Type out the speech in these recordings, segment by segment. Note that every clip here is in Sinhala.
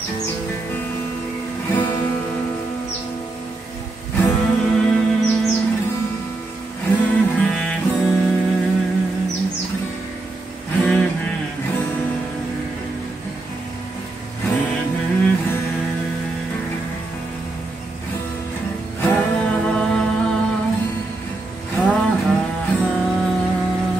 කුරුසියේදී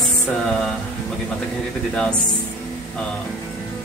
දෙදස් මගේ මතක හැටියට දෙදස්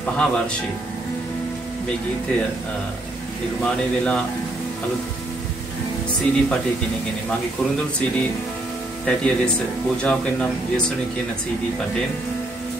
පහ වර්ෂයේ මේ ගීතය නිර්මාණය වෙලා අලුත් CD පටයකිනගෙන මගේ කුරුඳුල් CD පැටිය ලෙස පූජාව කරනම් යේසුනි කියන CD පටයෙන්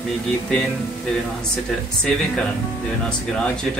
මේ ගීතයෙන් දෙවියන් වහන්සේට සේවය කරන්න දෙවියන් වහන්සේගේ රාජ්‍යයට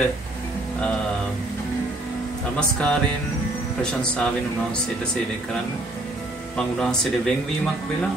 නමස්කාරයෙන් ප්‍රශංසාවෙන් උන්වහන්සේට සේවය කරන්න මම උන්වහන්සේට වෙන්වීමක් වෙලා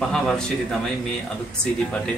2005 වර්ෂයේදී තමයි මේ අලුත් CD පටය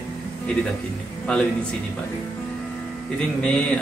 එළි දකින්නේ පළවෙනි CD පටය. ඉතින් මේ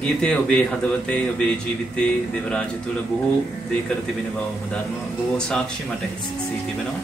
ගීතය ඔබේ හදවතේ ඔබේ ජීවිතයේ දෙවරාජ තුළ බොහෝ දේ කර තිබෙන බව මම දන්නවා. බොහෝ සාක්ෂි මට හිසී තිබෙනවා.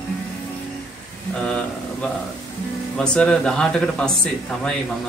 වසර 18කට පස්සේ තමයි මම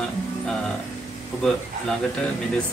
ඔබ ළඟට මෙලෙස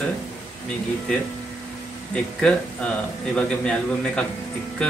මේ ගීතය එක්ක ඒ වගේම මේ ඇල්බම් එකක් එක්ක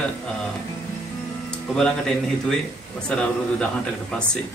ඔබ ළඟට එන්න හිතුවේ වසර අවුරුදු 18කට පස්සේ.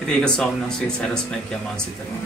ඉතින් ඒක ස්වාමීන් වහන්සේ සරස්මයි කියා මා සිතනවා.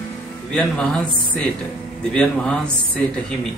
දිව්‍යන් වහන්සේට දිව්‍යන් වහන්සේට හිමි.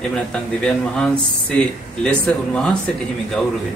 එහෙම නැත්නම් දිව්‍යන් වහන්සේ ලෙස උන්වහන්සේට හිමි ගෞරවය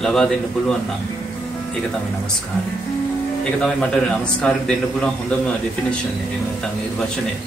ලබා දෙන්න පුළුවන් නම් ඒක තමයි নমස්කාරය. ඒක තමයි මට নমස්කාරය දෙන්න පුළුවන් හොඳම ඩෙෆිනිෂන් එක. එහෙම නැත්නම් ඒ වචනේ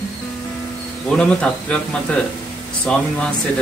ඕනම තත්වයක් මත ස්වාමින් වහන්සේට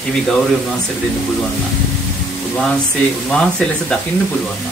හිමි ගෞරවය උන්වහන්සේට දෙන්න පුළුවන් නම් උන්වහන්සේ උන්වහන්සේ ලෙස දකින්න පුළුවන්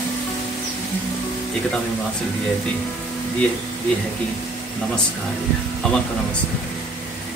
ඒක තමයි උන්වහන්සේ දී ඇති දී දී හැකි নমස්කාරය අවංක নমස්කාරය.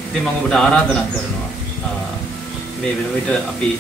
ඉතින් මම ඔබට ආරාධනා කරනවා මේ වෙන විට අපි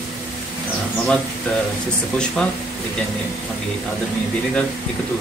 මමත් සිස්ස පුෂ්පා ඒ කියන්නේ මගේ ආදරණීය බිරිඳත් එකතුව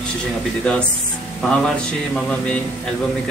විශේෂයෙන් අපි 2005 වර්ෂයේ මම මේ ඇල්බම් එක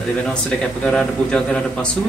දෙවෙනි අවසරේ කැප කරාට පූජා කරාට පසුව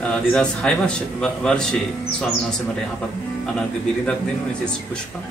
2006 වර්ෂයේ ස්වාමීන් වහන්සේ මට යහපත් අනාගත බිරිඳක් දෙන්නුනේ සිස් පුෂ්පා.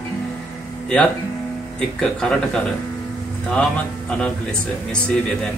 එයත් එක්ක කරට කර තාමත් අනර්ග ලෙස මේ සේවය දැන්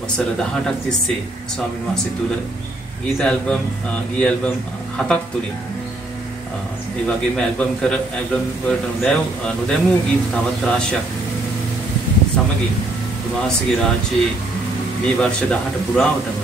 වසර 18ක් තිස්සේ ස්වාමීන් වහන්සේ තුල ගීත ඇල්බම් ගී ඇල්බම් හතක් තුලින් ඒ වගේම ඇල්බම් කර ඇල්බම් වලට නොදැමූ ගීත තවත් රාශියක් සමගින් උන්වහන්සේගේ රාජ්‍යයේ මේ වර්ෂ 18 පුරාවටම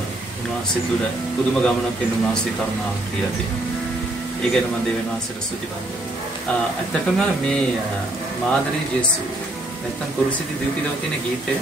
උන්වහන්සේ තුල පුදුම ගමනක් වෙන උන්වහන්සේ කරුණාවක් දීලා තියෙනවා. ඒ ගැන මම දෙවියන් වහන්සේට ස්තුතිවන්ත වෙනවා. ඇත්තටම මේ මාදරේ ජේසු නැත්තම් කුරුසිති දීපිදව තියෙන ගීතය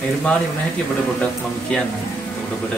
නිර්මාණය වුණ හැටි ඔබට පොඩ්ඩක් මම කියන්න. ඔබට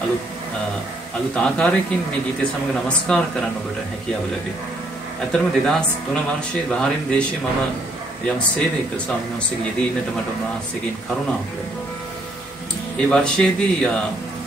අලුත් අලුත් ආකාරයකින් මේ ගීතය සමග নমස්කාර කරන්න ඔබට හැකියාව ලැබේ. ඇත්තටම 2003 වර්ෂයේ බහරින් දේශයේ මම යම් සේවයක ස්වාමීන් වහන්සේගේ යෙදී ඉන්නට මට උන්වහන්සේගෙන් කරුණාවක් ලැබුණා. ඒ වර්ෂයේදී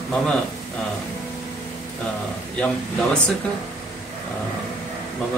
මම යම් දවසක මම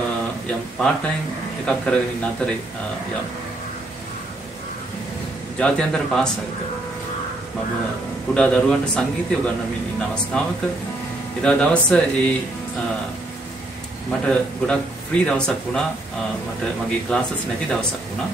යම් පාර්ට් ටයිම් එකක් කරගෙන ඉන්න අතරේ යම් ජාත්‍යන්තර පාසලක මම කුඩා දරුවන්ට සංගීතය උගන්වමින් ඉන්න අවස්ථාවක එදා දවස ඒ මට ගොඩක් ෆ්‍රී දවසක් වුණා. මට මගේ ක්ලාසස් නැති දවසක් වුණා.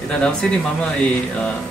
එදා දවසේදී මම ඒ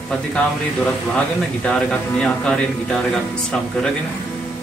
පද්‍ය කාමරයේ දොරත් වහගෙන গিitar එකක් මේ ආකාරයෙන් গিitar එකක් ස්ට්‍රම් කරගෙන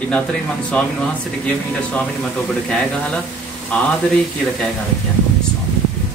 ඉන්න අතරින් මම ස්වාමින් වහන්සේට කියමින් හිටියා ස්වාමීනි මට ඔබට කෑ ගහලා ආදරේ කියලා කෑ ගහලා කියන්න ස්වාමීනි.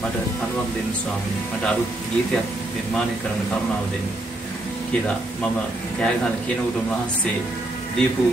මට අනුවක් දෙන්න ස්වාමීනි. මට අලුත් ගීතයක් නිර්මාණය කරන්න කරුණාව දෙන්න කියලා මම කෑ ගහලා කියනකොට උන්වහන්සේ දීපු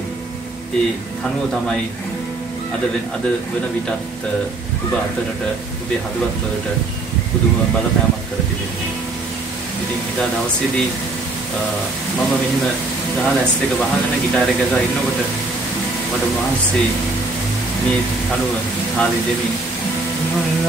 ඒ තනුව තමයි අද වෙන අද වෙන විටත් ඔබ අතරට ඔබේ හදවත් වලට පුදුම බලපෑමක් කර තිබෙනවා. ඉතින් ඉදා දවසේදී මම මෙහිම ගහලා ඇස් දෙක වහගෙන গিitar එක ගා ඉන්නකොට මට මහන්සේ මේ තනුව තාලේ දෙමින්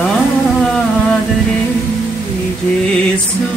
ආදරේ ජේසු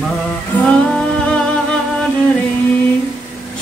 මාදරේ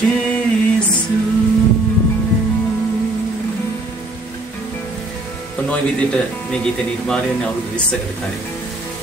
ජේසු ඔන්න ඔය විදිහට මේ ගීතේ නිර්මාණය වෙන්නේ අවුරුදු 20කට කලින්.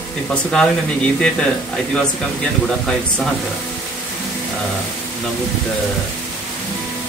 ඉතින් පසු කාලෙක මේ ගීතයට අයිතිවාසිකම් කියන්න ගොඩක් අය උත්සාහ කරා. නමුත්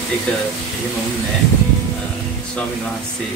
ඒක එහෙම වුණේ නැහැ. ස්වාමීන් වහන්සේ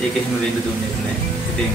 ඒක එහෙම වෙන්න දුන්නේ නැහැ. ඉතින්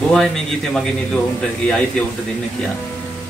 බොහෝ අය මේ ගීතය මගෙන් ඉල්ලුවා උන්ට ඒ අයිතිය උන්ට දෙන්න කියලා.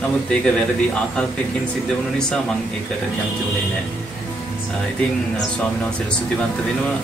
නමුත් ඒක වැරදි ආකල්පයකින් සිද්ධ වුණ නිසා මම ඒකට කැමති වුණේ නැහැ. ඉතින් ස්වාමීන් වහන්සේට ස්තුතිවන්ත වෙනවා.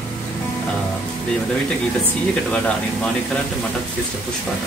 මේ වන විට ගීත 100කට වඩා නිර්මාණය කරන්න මටත් ශ්‍රේෂ්ඨ පුෂ්පාට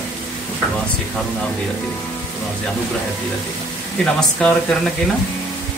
වාසිය කරුණාව දීලා තියෙනවා. වාසිය අනුග්‍රහය දීලා තියෙනවා. ඉතින් নমස්කාර කරන කෙනා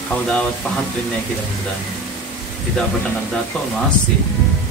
කවදාවත් පහත් වෙන්නේ නැහැ කියලා මම දන්නේ. ඉදා පටන් අද දක්වා වාසිය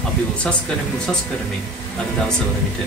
අපි උසස් කරමින් උසස් කරමින් අද දවසවල විට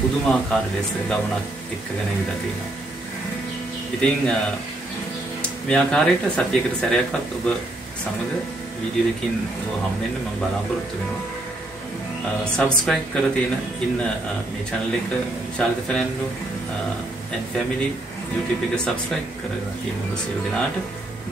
පුදුමාකාර ලෙස ගමනක් එක්කගෙන ඉඳලා තියෙනවා. ඉතින් මේ ආකාරයට සතියකට සැරයක්වත් ඔබ සමග වීඩියෝ එකකින් ඔබ හම් වෙන්න මම බලාපොරොත්තු වෙනවා. සබස්ක්‍රයිබ් කර තියෙන ඉන්න මේ channel එක Chalitha Fernando and family YouTube එක සබස්ක්‍රයිබ් කරලා තියෙන ඔබ සියලු දෙනාට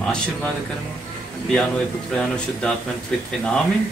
ආශිර්වාද කරනවා. පියානෝයේ පුත්‍රයාණෝ ශුද්ධාත්මන් ත්‍රිත්වේ නාමයෙන්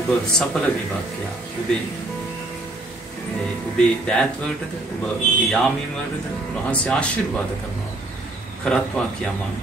ඔබ සඵල වේවා කියා. ඔබේ ඔබේ දෑත් වලටද ඔබගේ යාමීම් වලටද වහන්සේ ආශිර්වාද කරනවා. කරත්වා කියා මම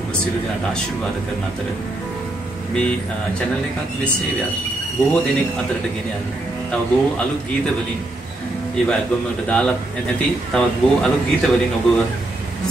ඔබ සියලු දෙනාට ආශිර්වාද කරන අතර මේ channel එකත් මෙසේවයක් බොහෝ දෙනෙක් අතරට ගෙන යන්න. තව බොහෝ අලුත් ගීත වලින් ඒව ඇල්බම් වලට දාලා නැති තවත් බොහෝ අලුත් ගීත වලින් ඔබ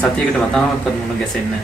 සතියකට වතාවක් මුණ ගැසෙන්න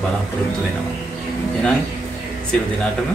බලාපොරොත්තු වෙනවා. එහෙනම් සියලු දෙනාටම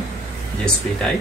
ජෙස් ප්‍රීටයි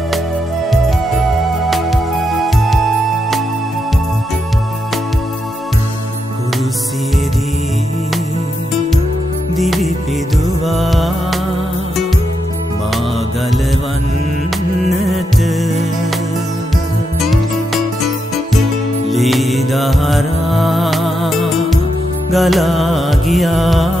ගලාගියා.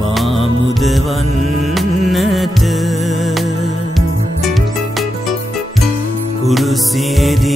මාමුදවන්නට කුරුසියේදී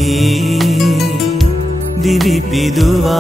දිවිපිදුවා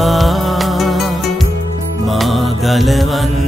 මාගලවන්නට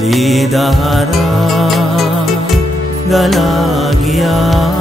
ලීදහරා ගලාගියා.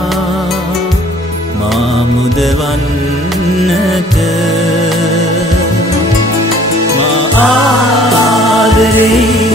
පුදවන්නට මා ආදරේ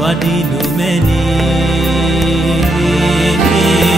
වඩිනුමැනේ.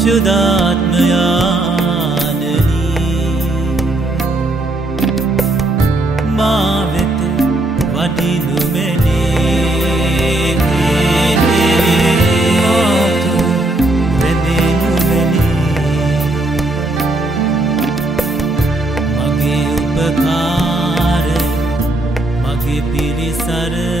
මගේ පිරිසරණ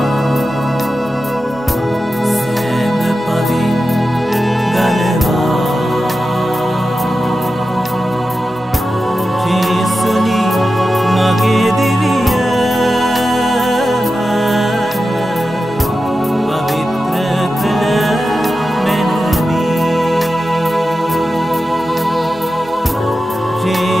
ජේසුනි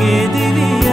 මගේ දිවිය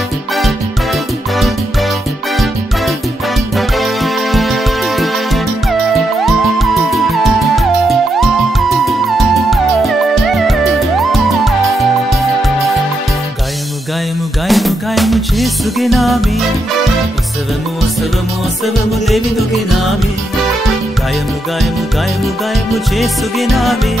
ගයමු ජේසුගේ නාමේ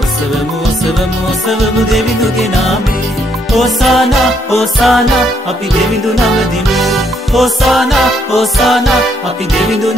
ඔසවමු ඔසවමු ඔසවමු දෙවිඳුගේ නාමේ ඕසානා ඕසානා අපි දෙවිඳු නමදිමු ඕසානා ඕසානා අපි දෙවිඳු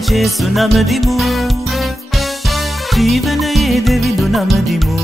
ජේසු නමදිමු. ජීවනයේ දෙවිඳු නමදිමු.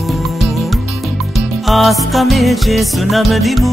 ආස්කමේ ජේසු නමදිමු.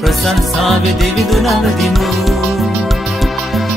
ප්‍රසංසාවේ දෙවිඳු නමදිමු.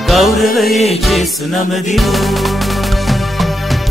ගෞරවයේ ජේසු නමදිමු.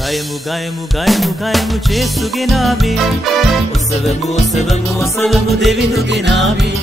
ගයමු ගයමු ගයමු ගයමු ජේසුගේ නාමේ ඔසවමු ඔසවමු ඔසවමු දෙවිඳුගේ නාමේ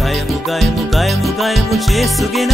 ගයමු ගයමු ගයමු ගයමු ජේසුගේ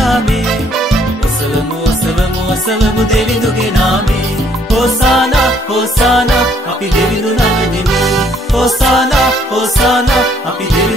නාමේ ඔසවමු ඔසවමු ඔසවමු දෙවිඳුගේ නාමේ හෝසානා හෝසානා අපි දෙවිඳු නමදිමු හෝසානා හෝසානා අපි දෙවිඳු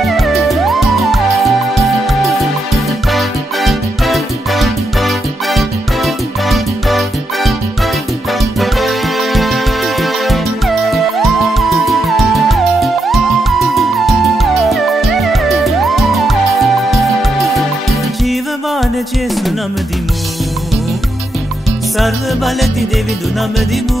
දෙවිදු නමදිමු.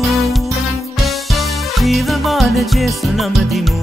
ජීවමාන ජේසු නමදිමු.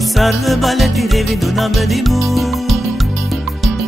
සර්ව බලති දෙවිදු නමදිමු.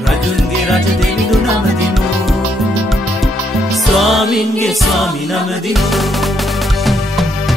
රජුන්ගේ රජ දෙවිදු නමදිමු. ස්වාමින්ගේ ස්වාමි නමදිමු.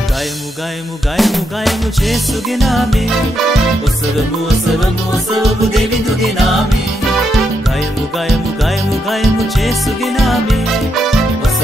ගයමු ගයමු ගයමු ගයමු ජේසුගේ නාමේ ඔසවමු ඔසවමු ඔසවමු දෙවිඳුගේ නාමේ ගයමු ගයමු ගයමු ගයමු ජේසුගේ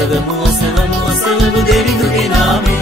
නාමේ ඔසවමු ඔසවමු ඔසවමු දෙවිඳුගේ නාමේ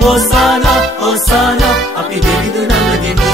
හෝසානා හෝසානා අපි දෙවිඳු නමදිමු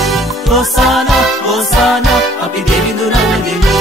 හෝසානා හෝසානා අපි දෙවිඳු නමදිමු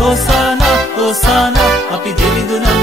හෝසානා හෝසානා අපි දෙවිඳු නමදිමු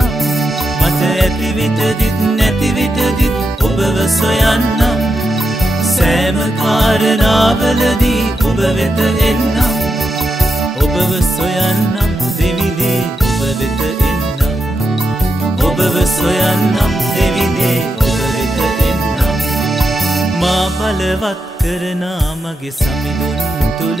කරනා මගේ සමිඳුන් තුළ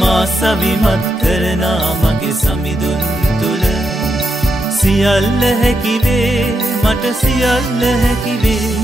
මා සවිමත් කරනා මගේ සමිඳුන් තුළ සියල්ල හැකිවේ මට සියල්ල හැකිවේ.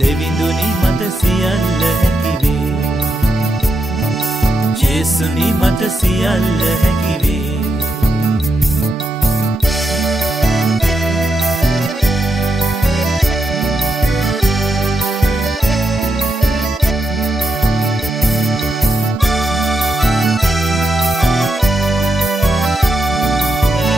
දෙවිඳුනි මට සියල්ල හැකිවේ. ජේසුනි මට සියල්ල හැකිවේ.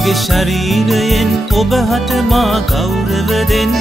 මගේ ශරීරයෙන් ඔබ හට මා ගෞරව දෙන්නම්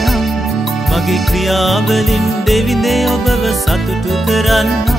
මගේ ක්‍රියාවලින් දෙවිඳේ ඔබව සතුටු කරන්නම්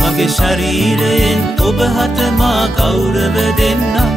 මගේ ශරීරයෙන් ඔබ හට මා ගෞරව දෙන්නම්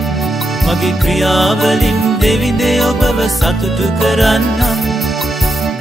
මගේ ක්‍රියාවලින් දෙවිඳේ ඔබව සතුටු කරන්නම්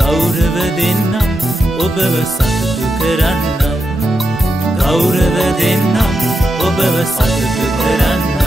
ගෞරව දෙන්නම් ඔබව සතුටු කරන්නම් ගෞරව දෙන්නම් ඔබව සතුටු කරන්නම්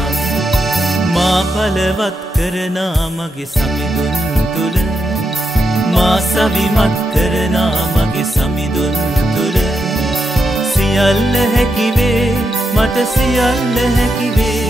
මා පලවත් කරනා මගේ සමිඳුන් තුළ. මා සවිමත් කරනා මගේ සමිඳුන් තුළ. සියල්ල හැකිවේ මට සියල්ල හැකිවේ.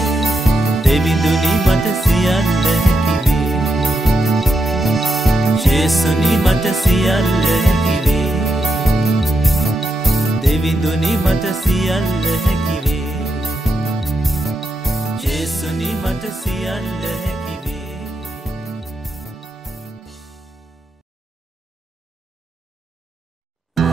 දෙවිඳුනි මට සියල්ල හැකිවේ. ජේසුනි මට සියල්ල හැකිවේ. දෙවිඳුනි මට සියල්ල හැකිවේ. ජේසුනි මට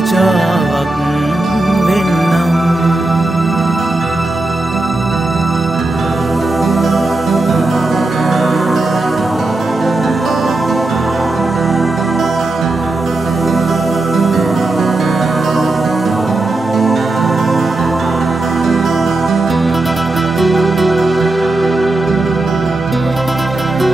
보자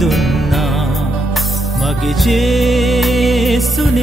දුන්නා. මගේ ජේසුනේ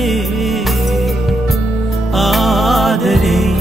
ආදරේ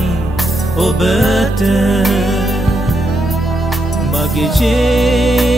ඔබට. මගේ ජේසුනේ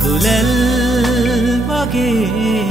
අඳුලැල් වගේ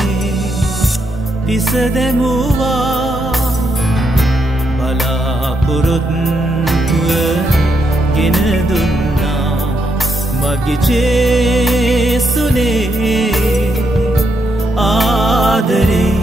පිස දැමුවා. බලාපොරොත්තුව ගෙන දුන්නා. මගිචේසුනේ ආදරේ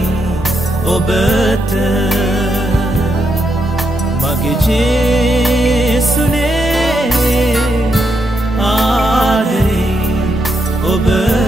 ඔබට. මගිචේ ඔබට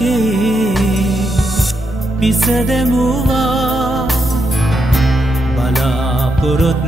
මගේ පිසදැමුවා බලාපොරොත්තුව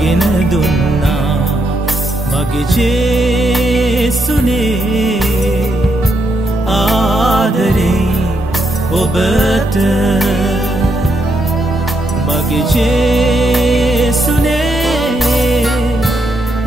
ගෙන දුන්නා මගේ ජේසුනේ ආදරේ ඔබට මගේ ජේසුනේ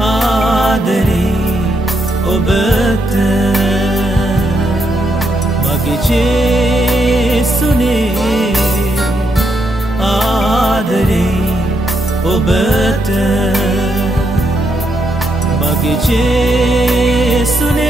ආදරේ ඔබට මගේ ජේසුනේ ආදරේ ඔබට. මගේ ජේසුනේ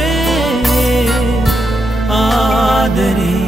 ආදරේ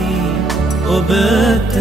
ඔබට.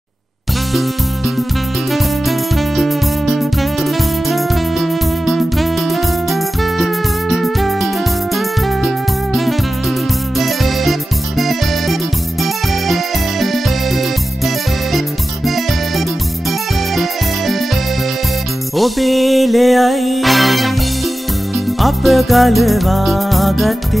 ගලවාගත්තේ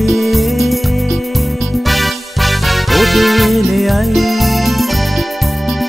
ඔබේලෙයයි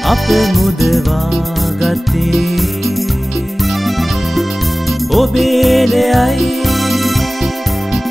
අප මුදවාගත්තේ. ඔබේලෙයයි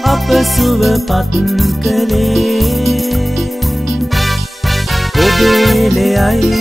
අප සුවපත් කළේ. ඔබේලෙයයි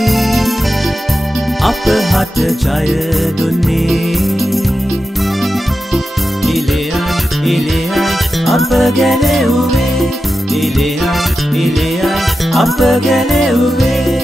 අප හට ජයදුන්නේ ඉලෙයයි ඉලෙයයි අප ගැලෙව්වේ ඉලෙයයි ඉලෙයයි අප ගැලෙව්වේ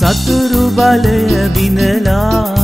සතුරු බලය බිඳලා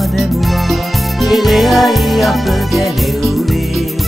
දැමුවා එලෙයයි අප ගැලෙව්වේ.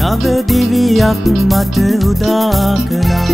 නවදිවියක් මට උදා කළා.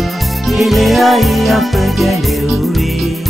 එලෙයයි අප ගැලෙව්වේ.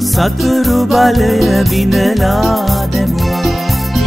සතුරු බලය බිඳලා දැමුවා.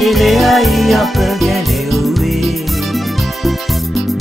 එලෙයයි අප ගැලෙව්වේ.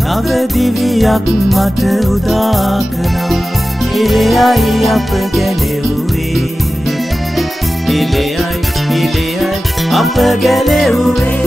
නවදිවියක් මට උදා කළා. එලෙයයි අප ගැලෙව්වේ. එලෙයයි එලෙයයි අප ගැලෙව්වේ.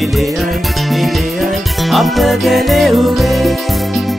එලෙයයි එලෙයයි අප ගැලෙව්වේ.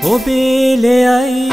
ඔබේලෙයයි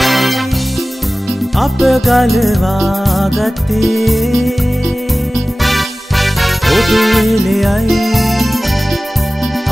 අප ගලවාගත්තේ. ඔබේලෙයයි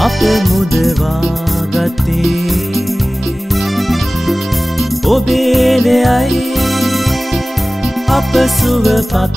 අප මුදවාගත්තේ. ඔබේලයයි අප සුවපත්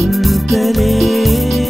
කළේ.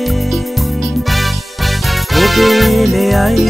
ඔබේලයයි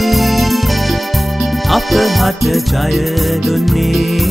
අප හට ජයදුන්නේ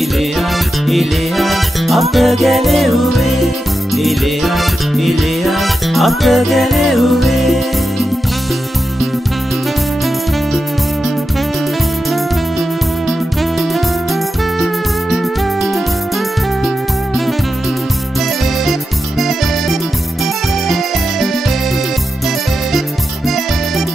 ඉලෙයයි ඉලෙයයි අප ගැලෙව්වේ. ඉලෙයයි ඉලෙයයි අප ගැලෙව්වේ.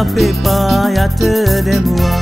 අපේ පායත දෙමුවා.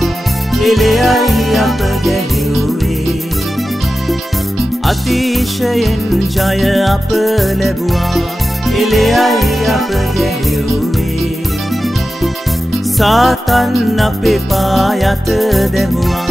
එලෙයයි අප ගැහෙව්වේ අතිශයෙන් ජය අප ලැබුවා. එලෙයයි අප ගැහෙව්වේ සාතන් අපේ පායත දෙමුවා.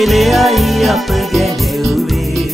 එලෙයයි අප ගැහෙව්වේ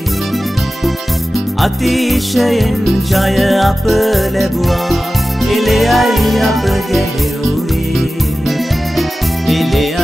අතිශයෙන් ජය අප ලැබුවා. එලෙයයි අප ගැලෙව්වේ එලෙයයි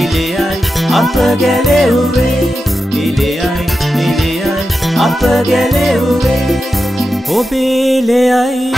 එලෙයයි අප ගැලෙව්වේ එලෙයයි එලෙයයි අප ගැලෙව්වේ ඔබේලෙයයි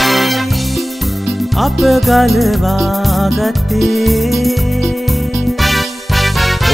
අප ගලවාගත්තේ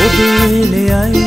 ඔබේලෙයයි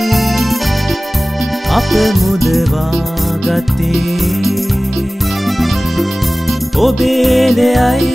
අප මුදවාගත්තේ ඔබේලයයි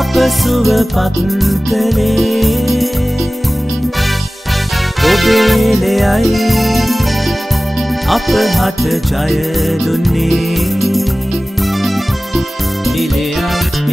අප සුවපත් කළේ ඔබේලයයි අප හට ජයදුන්නේ ඉලෙයයි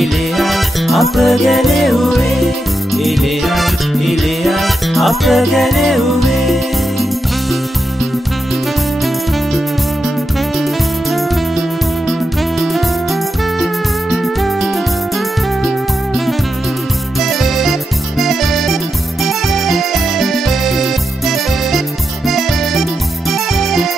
ඉලෙයයි අප ගැලෙව්වේ. ඉලෙයයි ඉලෙයයි අප ගැලෙව්වේ.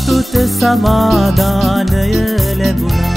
සතුට සමාධානය ලැබුණා.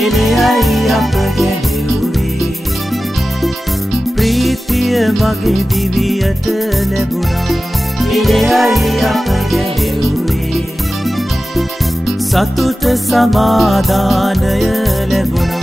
එලෙයයි අප ගැහෙව්වේ. ප්‍රීතිය මගේ දිවියට ලැබුණා. එලෙයයි අප ගැහෙව්වේ. සතුට සමාධානය ලැබුණා.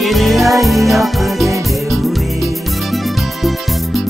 එලෙයයි අප ගැහෙව්වේ.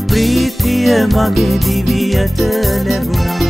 ප්‍රීතිය මගේ දිවියට ලැබුණා.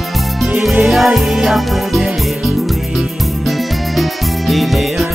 එලෙයයි අප ගැලෙව්වේ ඉලෙයයි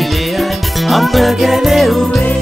ඉලෙයයි අප ගැලෙව්වේ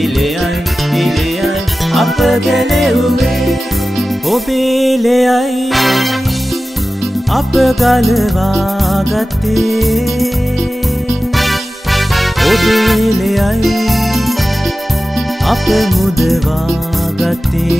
ඉලෙයයි ඉලෙයයි අප ගැලෙව්වේ ඔබේලෙයයි අප ගලවාගත්තේ. ඔබේලෙයයි අප මුදවාගත්තේ.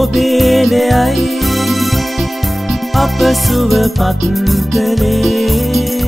ඔබේලයයි අප සුවපත් කළේ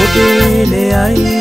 ඔබේලයයි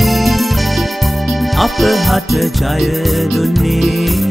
අප හට ජයදුන්නේ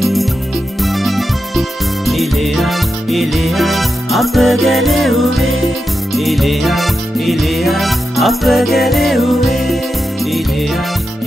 ඉලෙයයි ඉලෙයයි අප ගැලෙව්වේ. ඉලෙයයි ඉලෙයයි අප ගැලෙව්වේ. ඉලෙයයි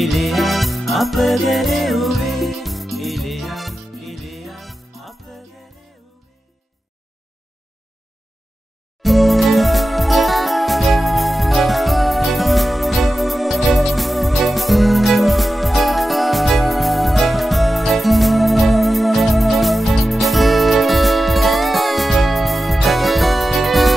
ඉලෙයයි අප ගැලෙව්වේ.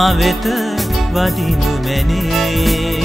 මාවෙත වඩිනු මැනේ.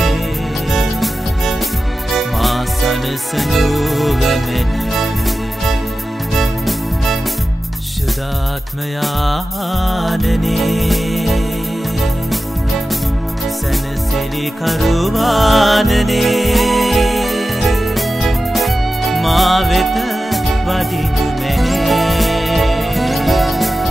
මාසනසනුවමැන ශුදාත්මයානනේ සැනසෙලි කරුවානනේ. මාවෙත වඩිනු මැනේ.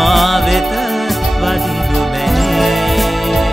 මා වෙත වඩිනු මැනේ.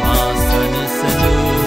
මාසන සඳුන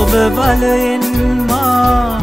ඔබ බලයෙන් මා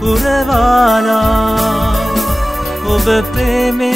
පුරවාලා ඔබ ප්‍රේමේ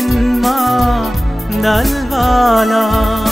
දල්වාලා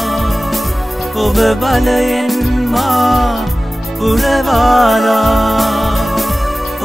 ඔබ බලයෙන්මා පුරවාලා.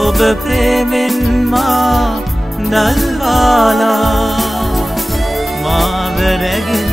ඔබ ප්‍රේමෙන්මා දල්වාලා මාවරැගෙන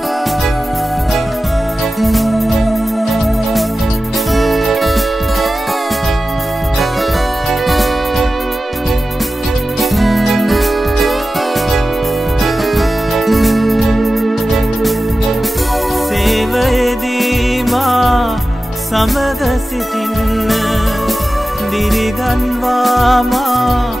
දිරිගන්වාමා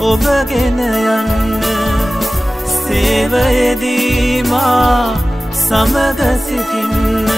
ඔබගෙන යන්න. සේවයදීමා සමග සිටින්න.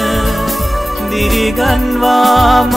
දිරිගන්වාමා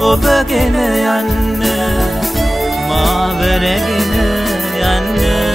ඔබගෙන යන්න. මාවරැගෙන යන්න.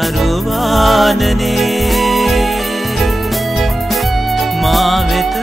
සැනසෙලි කරුවානනේ මාවෙත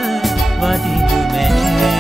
වඩිනු මැනේ.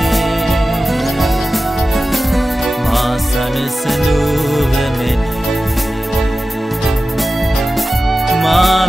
මාසනසනුවමැන මාවෙත වඩිනු